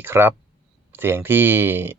อีกครับ เสียงที่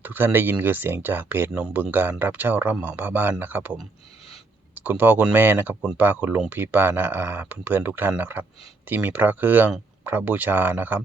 ทุกท่านได้ยินคือเสียงจากเพจนมบึงการรับเช่ารับเหมาผ้าบ้านนะครับ ผม คุณพ่อคุณแม่นะครับ คุณป้าคุณลุงพี่ป้านาอาเพื่อนๆทุกท่านนะครับ ที่มีพระเครื่องพระบูชานะครับ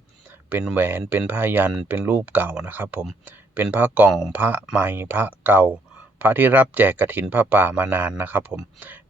เป็นแหวนเป็นผ้ายันเป็นรูปเก่านะครับ ผมเป็นพระกล่องพระใหม่พระเก่า พระที่รับแจกกระถินผ้าป่ามานานนะครับ ผม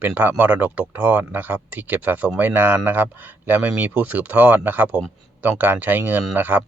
เป็นพระมรดกตกทอดนะครับ ที่เก็บสะสมไว้นานนะครับ แล้วไม่มีผู้สืบทอดนะครับ ผมต้องการใช้เงินนะครับ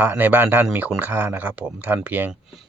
พระในบ้านท่านมีคุณค่านะครับ ผมท่านเพียง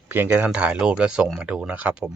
เพียงแค่ท่านถ่ายรูปและส่งมาดูนะครับ ผม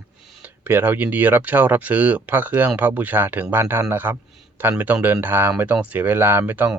เผื่อเรายินดีรับเช่ารับซื้อพระเครื่องพระบูชาถึงบ้านท่านนะครับ ท่านไม่ต้องเดินทาง ไม่ต้องเสียเวลาไม่ต้อง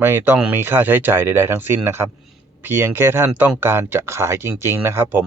ไม่ต้องมีค่าใช้จ่ายใด ๆ ทั้งสิ้นนะครับ เพียงแค่ท่านต้องการจะขายจริง ๆ นะครับ ผม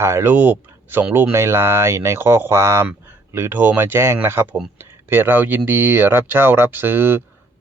ถ่ายรูปส่งรูปในไลน์ในข้อความ หรือโทรมาแจ้งนะครับ ผมเพจเรายินดีรับเช่ารับซื้อ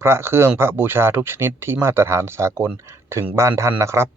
พระเครื่องพระบูชาทุกชนิดที่มาตรฐานสากลถึงบ้านท่านนะครับ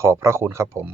ขอบพระคุณครับผม